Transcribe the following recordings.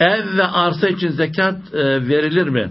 Ev ve arsa için zekat e, verilir mi?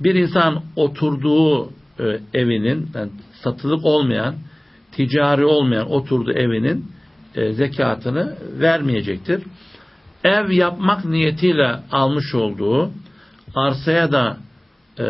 Bir insan oturduğu e, evinin, yani satılık olmayan, ticari olmayan oturduğu evinin e, zekatını vermeyecektir. Ev yapmak niyetiyle almış olduğu arsaya da e,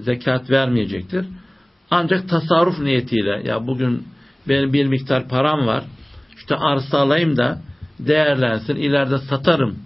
zekat vermeyecektir. Ancak tasarruf niyetiyle ya bugün benim bir miktar param var işte arsa alayım da değerlensin ileride satarım.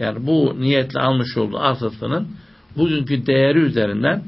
Yani bu niyetle almış olduğu arsasının bugünkü değeri üzerinden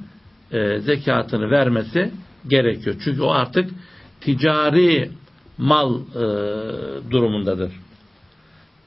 e, zekatını vermesi gerekiyor. Çünkü o artık ticari mal e, durumundadır.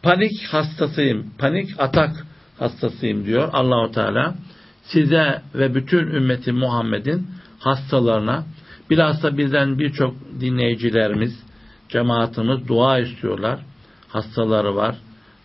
Panik hastasıyım, panik atak hastasıyım diyor Allahu Teala. Size ve bütün ümmeti Muhammed'in hastalarına bilhassa bizden birçok dinleyicilerimiz, cemaatimiz dua istiyorlar. Hastaları var.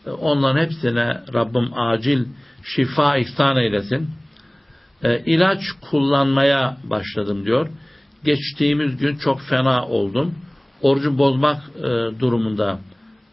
Onların hepsine Rabbim acil şifa ihsan eylesin. E, ilaç kullanmaya başladım diyor. Geçtiğimiz gün çok fena oldum. Orucu bozmak e, durumunda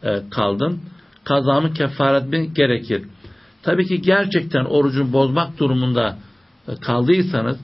e, kaldım. Kazamı kefaret mi gerekir? Tabii ki gerçekten orucun bozmak durumunda e, kaldıysanız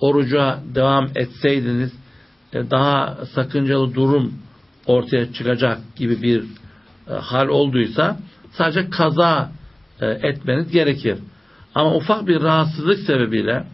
oruca devam etseydiniz e, daha sakıncalı durum ortaya çıkacak gibi bir e, hal olduysa sadece kaza etmeniz gerekir. Ama ufak bir rahatsızlık sebebiyle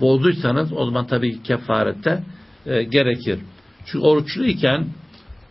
bozduysanız o zaman tabii ki kefarette gerekir. Çünkü oruçluyken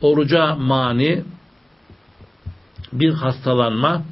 oruca mani bir hastalanma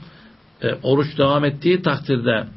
e, oruç devam ettiği takdirde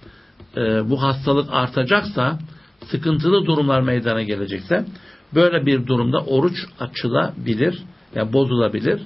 e, bu hastalık artacaksa sıkıntılı durumlar meydana gelecekse böyle bir durumda oruç açılabilir yani bozulabilir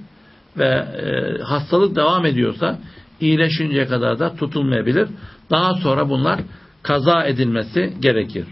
ve e, hastalık devam ediyorsa iyileşinceye kadar da tutulmayabilir. Daha sonra bunlar kaza edilmesi gerekir.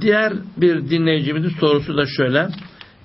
Diğer bir dinleyicimizin sorusu da şöyle.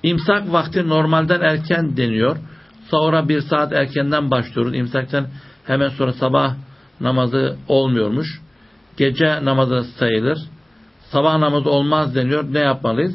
İmsak vakti normalden erken deniyor. Sahura bir saat erkenden başlıyoruz. İmsaktan hemen sonra sabah namazı olmuyormuş. Gece namazı sayılır. Sabah namazı olmaz deniyor. Ne yapmalıyız?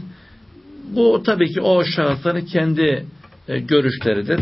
Bu tabii ki o şahısların kendi e, görüşleridir.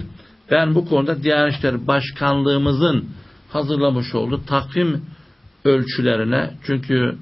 Ben bu konuda Diyanet İşleri Başkanlığımızın hazırlamış olduğu takvim ölçülerine çünkü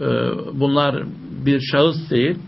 e, bunlar bir şahıs değil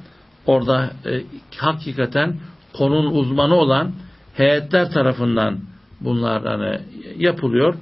orada e, hakikaten konunun uzmanı olan heyetler tarafından bunlar hani yapılıyor.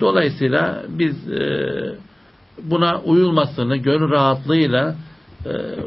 Dolayısıyla biz e, buna uyulmasını gönül rahatlığıyla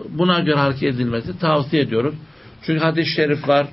buna göre hareket edilmesi tavsiye ediyoruz. Çünkü hadis-i şerif var.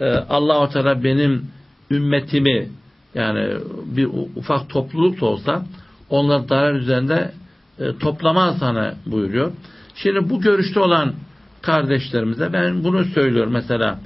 E, Allah-u Teala benim ümmetimi yani bir ufak topluluk da olsa onları darar üzerinde e, toplamaz hani buyuruyor. Şimdi bu görüşte olan kardeşlerimize ben bunu söylüyorum. Mesela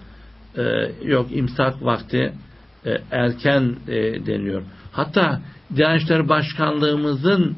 e, yok imsak vakti e, erken deniyor. Hatta Diyanet İşleri Başkanlığımızın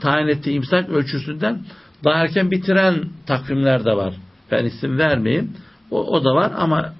tayin ettiği imsak ölçüsünden daha erken bitiren takvimler de var. Ben isim vermeyeyim. O, o da var ama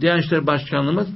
Diyanet İşleri Başkanlığımız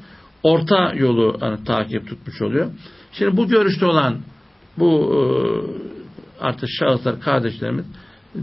orta yolu hani, takip tutmuş oluyor. Şimdi bu görüşte olan bu e, artık şahıslar, kardeşlerimiz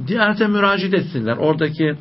Diyanete müracaat etsinler. Oradaki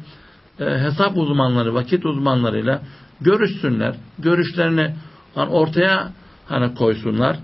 e, hesap uzmanları, vakit uzmanlarıyla görüşsünler. Görüşlerini hani ortaya hani koysunlar.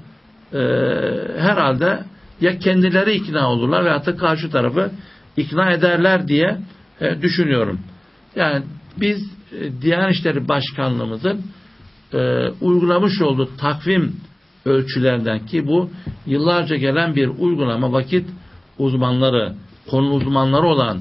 E, herhalde ya kendileri ikna olurlar veya da karşı tarafı ikna ederler diye e, düşünüyorum. Yani biz e, Diyanet İşleri Başkanlığımızın e, uygulamış olduğu takvim ölçülerden ki bu yıllarca gelen bir uygulama vakit uzmanları konu uzmanları olan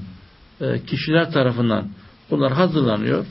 e, kişiler tarafından bunlar hazırlanıyor.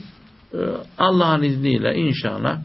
E, Allah'ın izniyle inşallah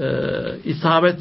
e, isabet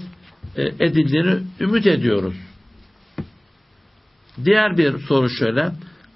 edildiğini ümit ediyoruz. Diğer bir soru şöyle.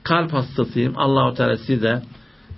Kalp hastasıyım. Allahu Teala size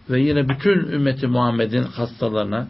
ve yine bütün ümmeti Muhammed'in hastalarına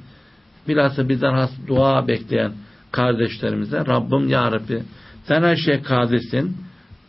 bilhassa bizden has, dua bekleyen kardeşlerimize Rabbim Ya Rabbi sen her şeye kadirsin.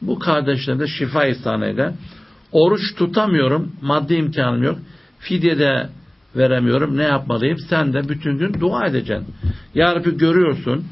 Bu kardeşlerine şifa ihsan eyle. Oruç tutamıyorum. Maddi imkanım yok. Fidye de veremiyorum. Ne yapmalıyım? Sen de bütün gün dua edeceksin. Ya Rabbi görüyorsun.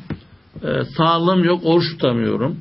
E, sağlığım yok. Oruç tutamıyorum.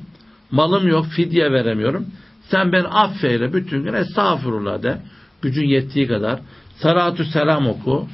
Malım yok. Fidye veremiyorum. Sen ben affeyle bütün gün estağfurullah de. Gücün yettiği kadar. Salatü selam oku.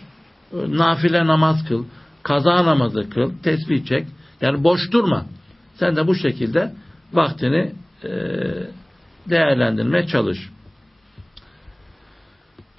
E, nafile namaz kıl. kaza namazı kıl, tesbih çek. Yani boş durma. Sen de bu şekilde vaktini e, değerlendirmeye çalış.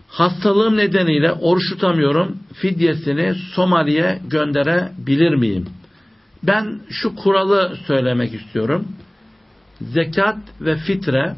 Hastalığım nedeniyle oruç tutamıyorum. Fidyesini Somali'ye gönderebilir miyim? Ben şu kuralı söylemek istiyorum. Zekat ve fitre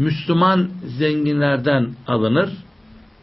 Müslüman zenginlerden alınır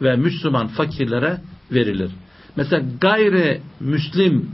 ve Müslüman fakirlere verilir. Mesela gayri Müslim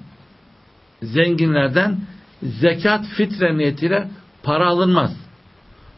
zenginlerden zekat fitre niyetiyle para alınmaz.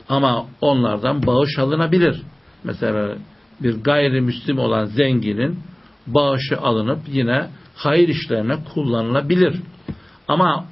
Ama onlardan bağış alınabilir. Mesela bir gayrimüslim olan zenginin bağışı alınıp yine hayır işlerine kullanılabilir. Ama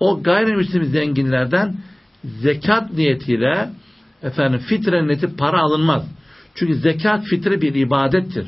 o gayrimüslim zenginlerden zekat niyetiyle efendim fitre niyeti para alınmaz. Çünkü zekat fitre bir ibadettir.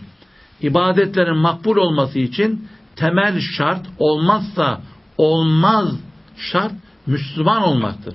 İbadetlerin makbul olması için temel şart olmazsa olmaz şart Müslüman olmaktır.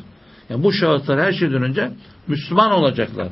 Yani bu şahıslar her şeyden önce Müslüman olacaklar.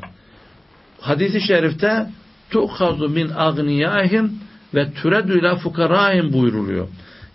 Hadis-i şerifte tuhazu min agniyahim ve türedü ila fukarahim buyruluyor.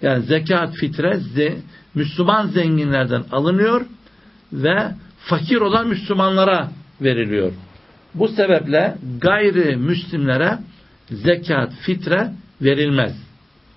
Yani zekat fitre ze, Müslüman zenginlerden alınıyor ve fakir olan Müslümanlara veriliyor. Bu sebeple gayri Müslimlere zekat fitre verilmez.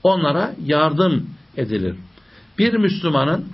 Onlara yardım edilir. Bir Müslümanın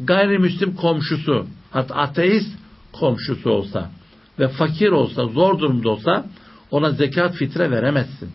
gayrimüslim komşusu hatta ateist komşusu olsa ve fakir olsa zor durumda olsa ona zekat fitre veremezsin.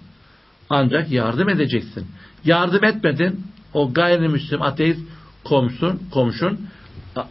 Ancak yardım edeceksin. Yardım etmedin o gayrimüslim ateist komşun, komşun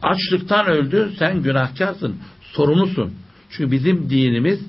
açlıktan öldü sen günahkarsın. Sorumlusun. Çünkü bizim dinimiz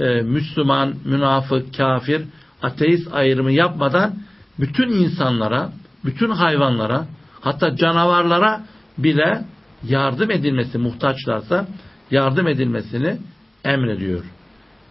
e, Müslüman, münafık, kafir, ateist ayrımı yapmadan bütün insanlara, bütün hayvanlara hatta canavarlara bile yardım edilmesi muhtaçlarsa yardım edilmesini emrediyor.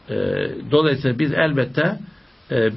E, dolayısıyla biz elbette e,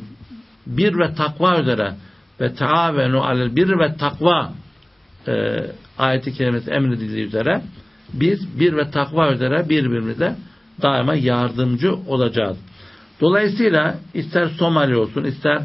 bir ve takva üzere ve taavenu alel bir ve takva e, ayeti kelimesi emredildiği üzere biz bir ve takva üzere birbirimize daima yardımcı olacağız. Dolayısıyla ister Somali olsun ister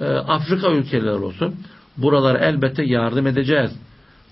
e, Afrika ülkeleri olsun buralara elbette yardım edeceğiz.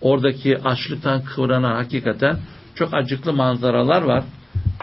Oradaki açlıktan kıvranan hakikaten çok acıklı manzaralar var.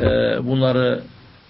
E, bunları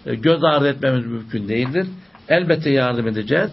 e, göz ardı etmemiz mümkün değildir. Elbette yardım edeceğiz.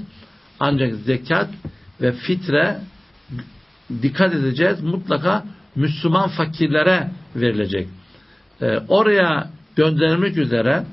Ancak zekat ve fitre dikkat edeceğiz. Mutlaka Müslüman fakirlere verilecek. E, oraya gönderilmek üzere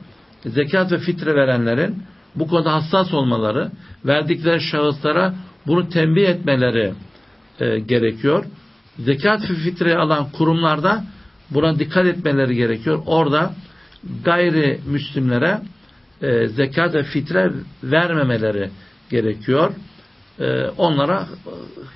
zekat ve fitre verenlerin bu konuda hassas olmaları, verdikleri şahıslara bunu tembih etmeleri e, gerekiyor. Zekat ve fitre alan kurumlarda buna dikkat etmeleri gerekiyor. Orada gayri müslimlere e, zekat ve fitre vermemeleri gerekiyor. E, onlara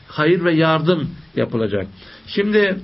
hayır ve yardım yapılacak. Şimdi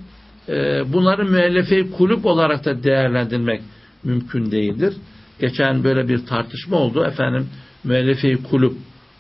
bunları müellefe kulüp olarak da değerlendirmek mümkün değildir. Geçen böyle bir tartışma oldu. Efendim müellefe kulüp.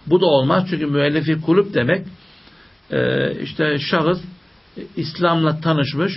Bu da olmaz çünkü müellefe kulüp demek e, işte şahıs İslam'la tanışmış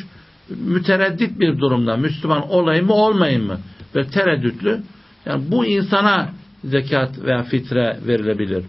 mütereddit bir durumda Müslüman olayım mı olmayayım mı ve tereddütlü yani bu insana zekat veya fitre verilebilir.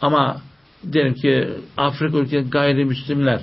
Ama diyelim ki Afrika ülke gayrimüslimler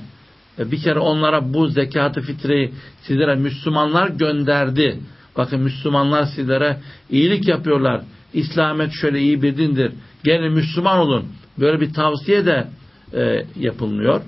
bir kere onlara bu zekatı fitreyi sizlere Müslümanlar gönderdi. Bakın Müslümanlar sizlere iyilik yapıyorlar. İslamet şöyle iyi bir dindir. Gelin Müslüman olun. Böyle bir tavsiye de e, yapılmıyor.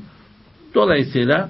Dolayısıyla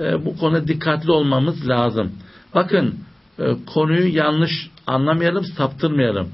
e, bu konuda dikkatli olmamız lazım. Bakın e, konuyu yanlış anlamayalım, saptırmayalım.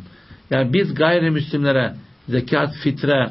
Yani biz gayrimüslimlere zekat, fitre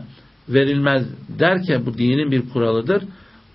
verilmez derken bu dinin bir kuralıdır.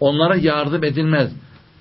Onlara yardım edilmez.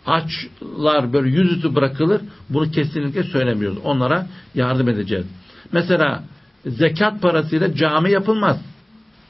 Açlar böyle yüzüstü bırakılır. Bunu kesinlikle söylemiyoruz. Onlara yardım edeceğiz. Mesela zekat parasıyla cami yapılmaz.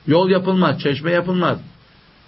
Yol yapılmaz, çeşme yapılmaz.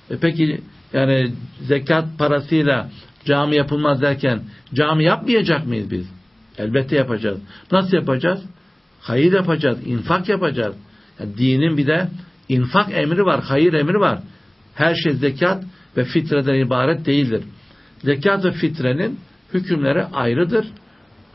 E peki yani zekat parasıyla cami yapılmaz derken cami yapmayacak mıyız biz? Elbette yapacağız. Nasıl yapacağız? Hayır yapacağız, infak yapacağız. Yani dinin bir de infak emri var, hayır emri var. Her şey zekat ve fitreden ibaret değildir. Zekat ve fitrenin hükümleri ayrıdır.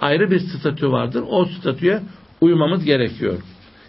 Ayrı bir statü vardır. O statüye uymamız gerekiyor.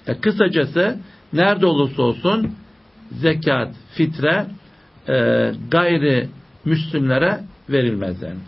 Ya kısacası nerede olursa olsun zekat, fitre e, gayri Müslümlere verilmez yani.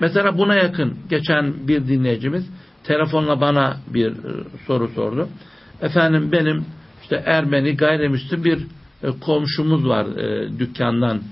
Mesela buna yakın geçen bir dinleyicimiz telefonla bana bir e, soru sordu. Efendim benim işte Ermeni gayrimüslim bir e, komşumuz var e, dükkandan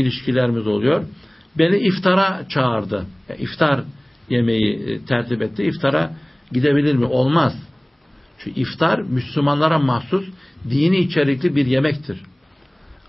ilişkilerimiz oluyor. Beni iftara çağırdı. Yani iftar yemeği e, tertip etti. İftara gidebilir mi? Olmaz. Çünkü iftar Müslümanlara mahsus dini içerikli bir yemektir.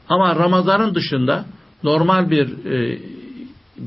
Ama Ramazan'ın dışında normal bir e,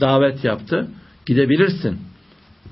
davet yaptı. Gidebilirsin.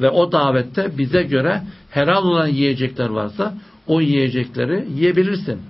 Ve o davette bize göre helal olan yiyecekler varsa o yiyecekleri yiyebilirsin.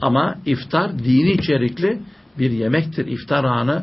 Ama iftar dini içerikli bir yemektir. İftar anı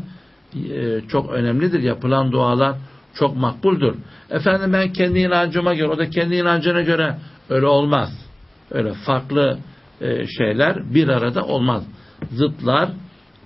e, çok önemlidir. Yapılan dualar çok makbuldür. Efendim ben kendi inancıma göre, o da kendi inancına göre öyle olmaz. Öyle farklı e, şeyler bir arada olmaz. Zıtlar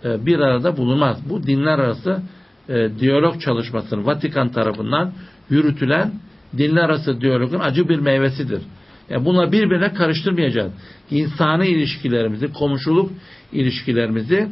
e, bir arada bulunmaz. Bu dinler arası e, diyalog çalışmasının Vatikan tarafından yürütülen dinler arası diyalogun acı bir meyvesidir. Yani bunlar birbirine karıştırmayacağız. İnsani ilişkilerimizi, komşuluk ilişkilerimizi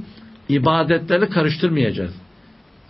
ibadetleri karıştırmayacağız.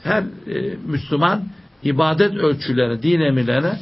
Her e, Müslüman ibadet ölçülerine, din emirlerine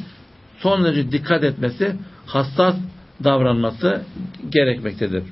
son derece dikkat etmesi, hassas davranması gerekmektedir.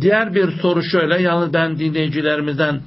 Diğer bir soru şöyle, yalnız ben dinleyicilerimizden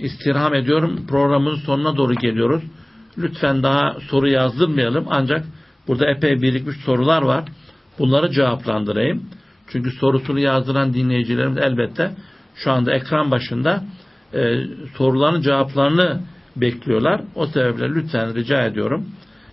istirham ediyorum, programın sonuna doğru geliyoruz. Lütfen daha soru yazdırmayalım ancak burada epey birikmiş sorular var. Bunları cevaplandırayım. Çünkü sorusunu yazdıran dinleyicilerimiz elbette şu anda ekran başında e, soruların cevaplarını bekliyorlar. O sebeple lütfen rica ediyorum.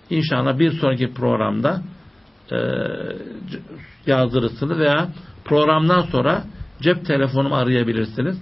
İnşallah bir sonraki programda e, yazdırırsınız veya programdan sonra cep telefonumu arayabilirsiniz.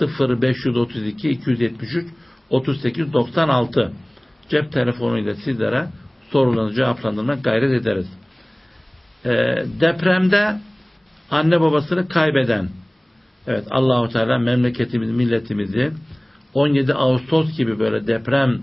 0532 273 38 96 cep telefonuyla sizlere sorularınızı cevaplandırmak gayret ederiz. E, depremde anne babasını kaybeden evet Allahu Teala memleketimizi, milletimizi 17 Ağustos gibi böyle deprem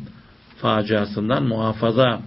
faciasından muhafaza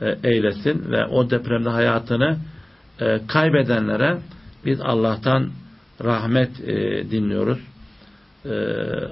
e, eylesin ve o depremde hayatını e, kaybedenlere biz Allah'tan rahmet e, dinliyoruz. E,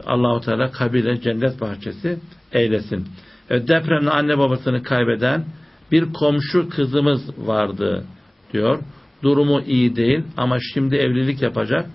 Allahu Teala kabile cennet bahçesi eylesin. E, depremde anne babasını kaybeden bir komşu kızımız vardı diyor. Durumu iyi değil ama şimdi evlilik yapacak.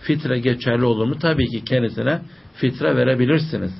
Fitre geçerli olur mu? Tabii ki kendisine fitre verebilirsiniz.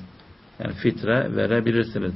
Yani fitre verebilirsiniz.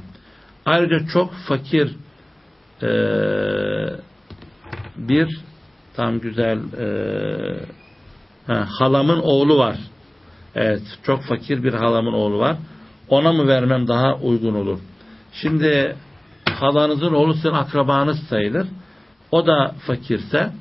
Ayrıca çok fakir e, bir tam güzel e, ha, halamın oğlu var. Evet, çok fakir bir halamın oğlu var. Ona mı vermem daha uygun olur? Şimdi halanızın oğlu sizin akrabanız sayılır. O da fakirse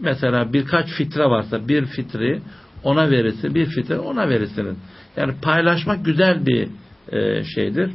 mesela birkaç fitre varsa bir fitri ona verirsin, bir fitre ona verirsiniz. Yani paylaşmak güzel bir e, şeydir.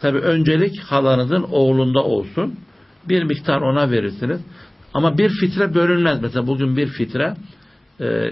Tabi öncelik halanızın oğlunda olsun. Bir miktar ona verirsiniz. Ama bir fitre bölünmez. Mesela bugün bir fitre e,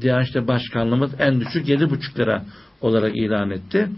Diyanet İşleri Başkanlığımız en düşük yedi buçuk lira olarak ilan etti.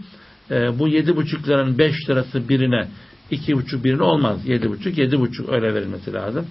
E, bu yedi buçuk liranın beş lirası birine iki buçuk birine olmaz. Yedi buçuk, yedi buçuk öyle verilmesi lazım.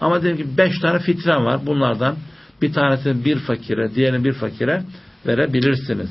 Ama diyelim ki beş tane fitren var. Bunlardan bir tanesini bir fakire, diğerini bir fakire verebilirsiniz.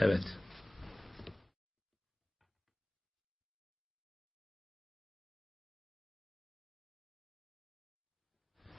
Evet.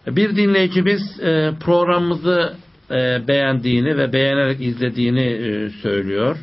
Bir dinleyicimiz e, programımızı e, beğendiğini ve beğenerek izlediğini e, söylüyor.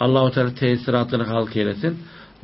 Allahu Teala tesiratını halk eylesin.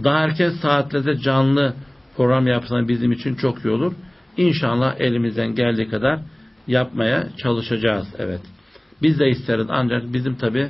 Daha erken saatlerde canlı program yapsan bizim için çok iyi olur. İnşallah elimizden geldiği kadar yapmaya çalışacağız. Evet. Biz de isteriz ancak bizim tabi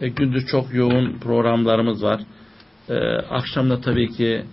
e, gündüz çok yoğun programlarımız var. E, akşamda tabii ki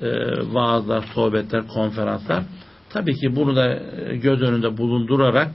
e, vaazlar, sohbetler, konferanslar. Tabii ki bunu da e, göz önünde bulundurarak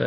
e,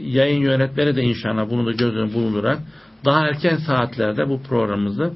yayın yönetmeni de inşallah bunu da göz önünde bulundurarak daha erken saatlerde bu programımızı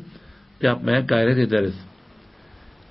yapmaya gayret ederiz.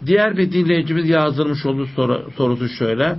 Diğer bir dinleyicimiz yazdırmış olduğu soru, sorusu şöyle.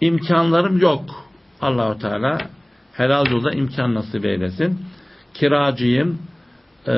İmkanlarım yok. Allahu Teala helal yolda imkan nasip eylesin. Kiracıyım. E,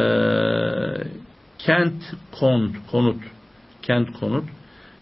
kent konut, konut, kent konut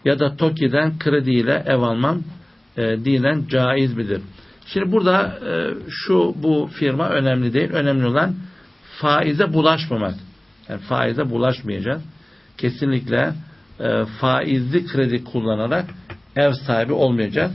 ya da TOKİ'den krediyle ev almam e, dinen caiz midir? Şimdi burada e, şu bu firma önemli değil. Önemli olan faize bulaşmamak. Yani faize bulaşmayacağız. Kesinlikle e, faizli kredi kullanarak ev sahibi olmayacağız.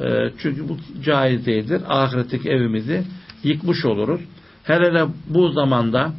E, çünkü bu caiz değildir. Ahiretteki evimizi yıkmış oluruz. Hele hele bu zamanda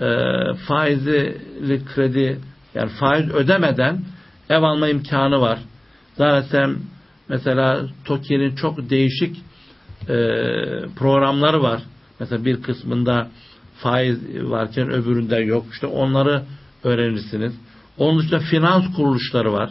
e, faizli kredi yani faiz ödemeden ev alma imkanı var. Zaten mesela TOKİ'nin çok değişik programları var. Mesela bir kısmında faiz varken öbüründe yok. İşte onları öğrenirsiniz. Onun dışında finans kuruluşları var.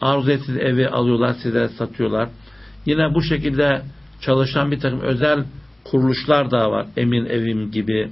Arzu etsiz evi alıyorlar, size satıyorlar. Yine bu şekilde çalışan bir takım özel kuruluşlar da var. Emin Evim gibi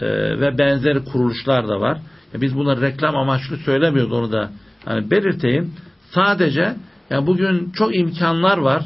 e, ve benzeri kuruluşlar da var. E, biz bunları reklam amaçlı söylemiyoruz onu da hani belirteyim. Sadece yani bugün çok imkanlar var.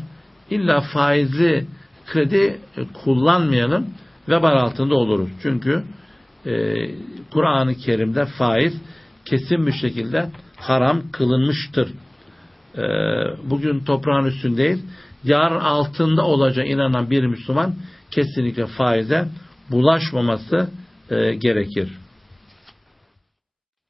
İlla faizli kredi kullanmayalım. Vebal altında oluruz. Çünkü e, Kur'an-ı Kerim'de faiz kesin bir şekilde haram kılınmıştır. E, bugün toprağın üstündeyiz. Yarın altında olacağı inanan bir Müslüman kesinlikle faize bulaşmaması e, gerekir.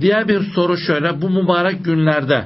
Diğer bir soru şöyle. Bu mübarek günlerde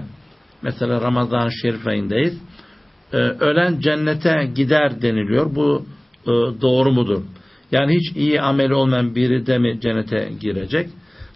mesela Ramazan-ı Şerif ayındayız. E, ölen cennete gider deniliyor. Bu e, doğru mudur? Yani hiç iyi ameli olmayan biri de mi cennete girecek?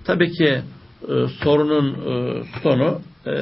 Tabii ki e, sorunun e, sonu e,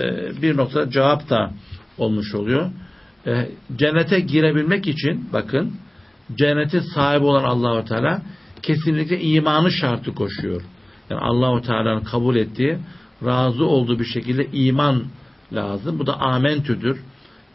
bir nokta cevap da olmuş oluyor. E, cennete girebilmek için bakın cennetin sahibi olan Allahu Teala kesinlikle imanı şartı koşuyor. Yani Allahu Teala'nın kabul ettiği, razı olduğu bir şekilde iman lazım. Bu da amentüdür.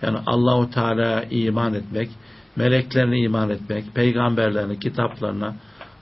Yani Allahu Teala iman etmek, meleklerine iman etmek, peygamberlerine, kitaplarına,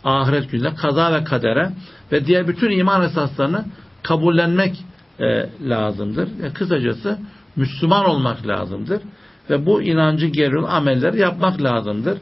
ahiret gününe, kaza ve kadere ve diğer bütün iman esaslarını kabullenmek e, lazımdır. Yani kısacası Müslüman olmak lazımdır. Ve bu inancı gereği amelleri yapmak lazımdır.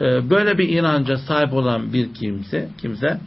E, böyle bir inanca sahip olan bir kimse, kimse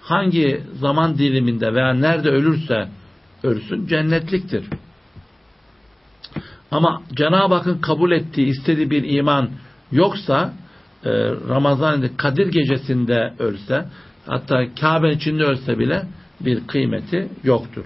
hangi zaman diliminde veya nerede ölürse ölsün cennetliktir. Ama Cenab-ı Hakk'ın kabul ettiği, istediği bir iman yoksa e, Ramazan Kadir gecesinde ölse hatta Kabe içinde ölse bile bir kıymeti yoktur.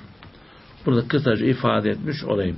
Burada kısaca ifade etmiş olayım.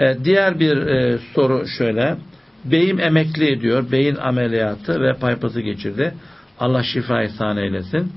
E, diğer bir e, soru şöyle. Beyim emekli ediyor. Beyin ameliyatı ve paypası geçirdi. Allah şifa ihsan eylesin.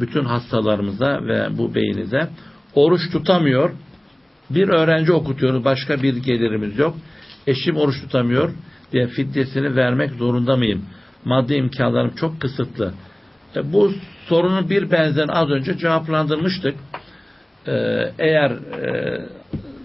Bütün hastalarımıza ve bu beyinize. Oruç tutamıyor. Bir öğrenci okutuyoruz. Başka bir gelirimiz yok. Eşim oruç tutamıyor diye fidyesini vermek zorunda mıyım? Maddi imkanlarım çok kısıtlı. E, bu sorunun bir benzerini az önce cevaplandırmıştık. E, eğer e,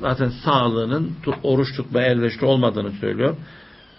zaten sağlığının oruç tutmaya elverişli olmadığını söylüyor.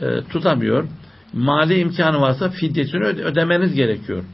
E, tutamıyor. Mali imkanı varsa fidyesini öde ödemeniz gerekiyor.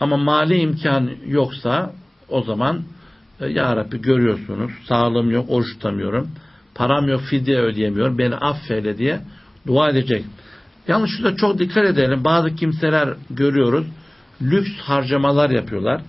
Ama mali imkan yoksa o zaman e, Ya Rabbi görüyorsunuz sağlığım yok, oruç tutamıyorum. Param yok, fidye ödeyemiyorum. Beni affeyle diye dua edecek. Yalnız şurada çok dikkat edelim. Bazı kimseler görüyoruz. Lüks harcamalar yapıyorlar.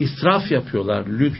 israf yapıyorlar. Lüks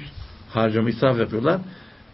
harcama, israf yapıyorlar.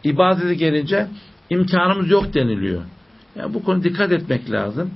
İbadete gelince imkanımız yok deniliyor. Yani bu konu dikkat etmek lazım.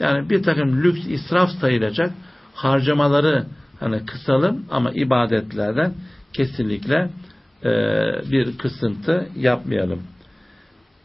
Yani bir takım lüks israf sayılacak harcamaları hani kısalım ama ibadetlerden kesinlikle e, bir kısıntı yapmayalım.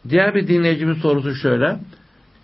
Diğer bir dinleyicimin sorusu şöyle.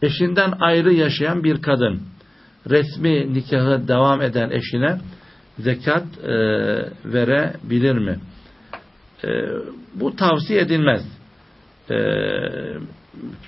Eşinden ayrı yaşayan bir kadın resmi nikahı devam eden eşine zekat e, verebilir mi? E, bu tavsiye edilmez. E,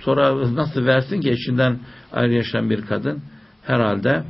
sonra nasıl versin ki eşinden ayrı yaşayan bir kadın herhalde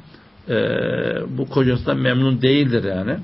e, bu kocasından memnun değildir yani.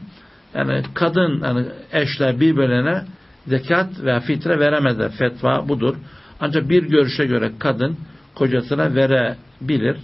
Yani kadın yani eşler birbirine zekat ve fitre veremezler. Fetva budur. Ancak bir görüşe göre kadın kocasına verebilir.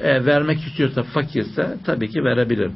Eğer vermek istiyorsa fakirse tabii ki verebilir.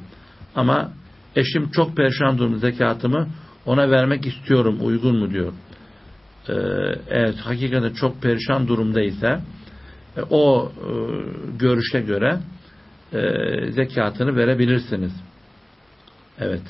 Ama eşim çok perişan durumda zekatımı ona vermek istiyorum uygun mu diyor. Ee, evet hakikaten çok perişan durumdaysa e, o e, görüşe göre e, zekatını verebilirsiniz. Evet.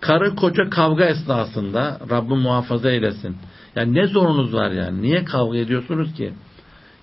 Karı koca kavga esnasında Rabbim muhafaza eylesin. Yani ne zorunuz var yani? Niye kavga ediyorsunuz ki?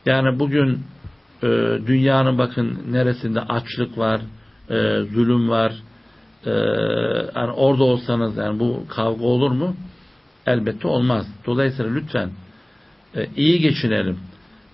Yani bugün e, dünyanın bakın neresinde açlık var, e, zulüm var. E, yani orada olsanız yani bu kavga olur mu? Elbette olmaz. Dolayısıyla lütfen e, iyi geçinelim.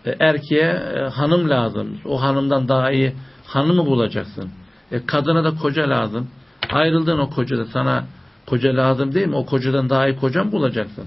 E, erkeğe e, hanım lazım. O hanımdan daha iyi hanımı bulacaksın. E, kadına da koca lazım. Ayrıldığın o kocada sana koca lazım değil mi? O kocadan daha iyi koca mı bulacaksın?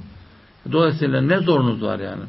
Dolayısıyla ne zorunuz var yani?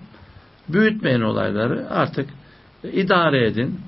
Büyütmeyin olayları. Artık e, idare edin.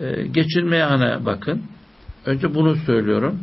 E, geçinmeye ana bakın. Önce bunu söylüyorum.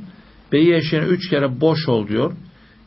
Beyi eşeğine üç kere boş ol diyor.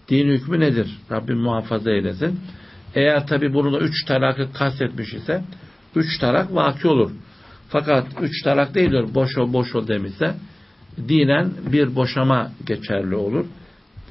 Din hükmü nedir? Rabbim muhafaza eylesin. Eğer tabi bunu da üç talakı kastetmiş ise üç talak vaki olur. Fakat üç talak değil diyor. Boş ol boş ol demişse dinen bir boşama geçerli olur.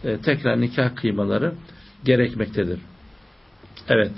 E, tekrar nikah kıymaları gerekmektedir. Evet.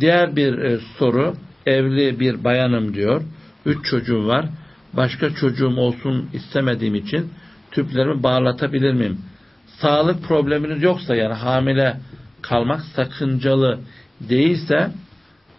Diğer bir e, soru evli bir bayanım diyor. Üç çocuğum var. Başka çocuğum olsun istemediğim için tüplerimi bağlatabilir miyim? Sağlık probleminiz yoksa yani hamile kalmak sakıncalı değilse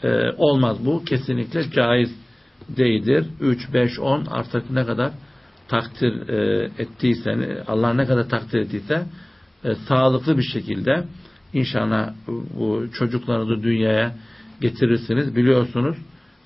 e, olmaz bu. Kesinlikle caiz değildir. 3, 5, 10 artık ne kadar takdir e, ettiysen Allah ne kadar takdir ettiyse e, sağlıklı bir şekilde inşallah bu çocuklarınızı dünyaya getirirsiniz. Biliyorsunuz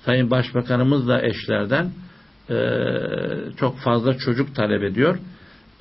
Sayın Başbakanımız da eşlerden e, çok fazla çocuk talep ediyor.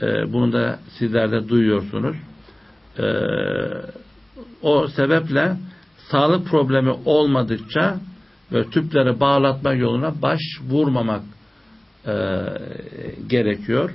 E, bunu da sizler de duyuyorsunuz. E, o sebeple sağlık problemi olmadıkça ve tüpleri bağlatma yoluna baş vurmamak e, gerekiyor.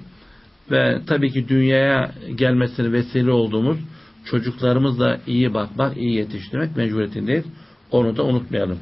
Ve tabii ki dünyaya gelmesini vesile olduğumuz çocuklarımızla iyi bakmak, iyi yetiştirmek mecburiyetindeyiz. Onu da unutmayalım.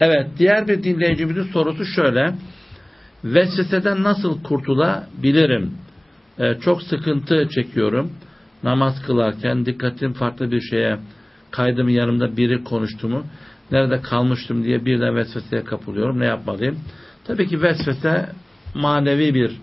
Evet, diğer bir dinleyicimizin sorusu şöyle. Vesveseden nasıl kurtulabilirim? Ee, çok sıkıntı çekiyorum. Namaz kılarken dikkatim farklı bir şeye kaydım yanımda biri konuştu mu? Nerede kalmıştım diye birden vesveseye kapılıyorum. Ne yapmalıyım? Tabii ki vesvese manevi bir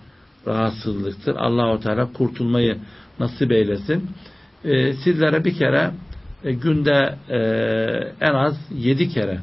rahatsızlıktır. Allahu Teala kurtulmayı nasip eylesin. Ee, sizlere bir kere e, günde e, en az yedi kere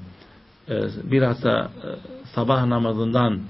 e, bilhassa e, sabah namazından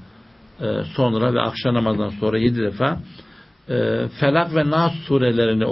e, sonra ve akşam namazından sonra yedi defa e, Felak ve Nas surelerini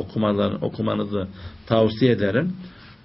okumanızı tavsiye ederim.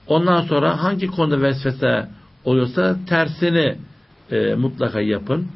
Ondan sonra hangi konuda vesvese oluyorsa tersini e, mutlaka yapın.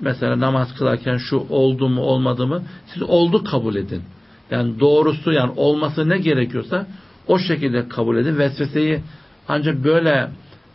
Mesela namaz kılarken şu oldu mu olmadı mı siz oldu kabul edin. Yani doğrusu yani olması ne gerekiyorsa o şekilde kabul edin. Vesveseyi ancak böyle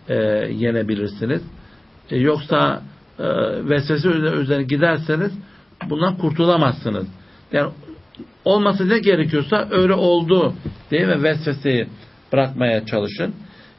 e, yenebilirsiniz. E, yoksa e, vesvese üzerine giderseniz bundan kurtulamazsınız. Yani olması ne gerekiyorsa öyle oldu diye ve vesveseyi bırakmaya çalışın.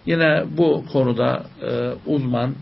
Yine bu konuda e, uzman,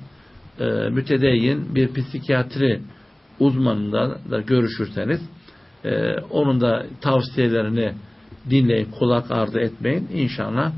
e, mütedeyyin bir psikiyatri uzmanında da görüşürseniz e, onun da tavsiyelerini dinleyin, kulak ardı etmeyin. İnşallah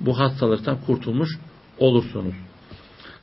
bu hastalıktan kurtulmuş olursunuz.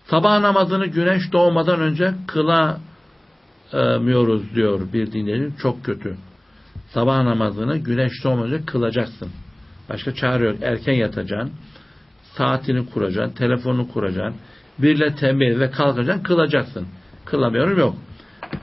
Sabah namazını güneş doğmadan önce kılamıyoruz diyor bir dinleyici. Çok kötü. Sabah namazını güneş doğmadan önce kılacaksın. Başka çare yok. Erken yatacaksın. Saatini kuracaksın. Telefonunu kuracaksın. Birle tembih ve kalkacaksın. Kılacaksın. Kılamıyorum yok.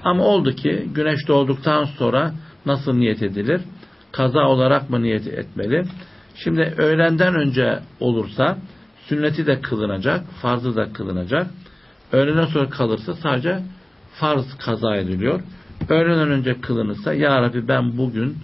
Ama oldu ki güneş doğduktan sonra nasıl niyet edilir? Kaza olarak mı niyet etmeli? Şimdi öğlenden önce olursa sünneti de kılınacak, farzı da kılınacak. Öğleden sonra kalırsa sadece farz kaza ediliyor. Öğleden önce kılınırsa Ya Rabbi ben bugün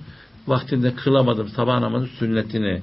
vaktinde kılamadım sabah namazı sünnetini.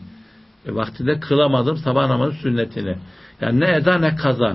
E, vaktinde kılamadım sabah namazı sünnetini. Yani ne eda ne kaza.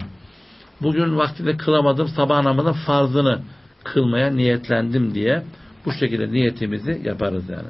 Bugün vaktinde kılamadım sabah namazı farzını kılmaya niyetlendim diye bu şekilde niyetimizi yaparız yani.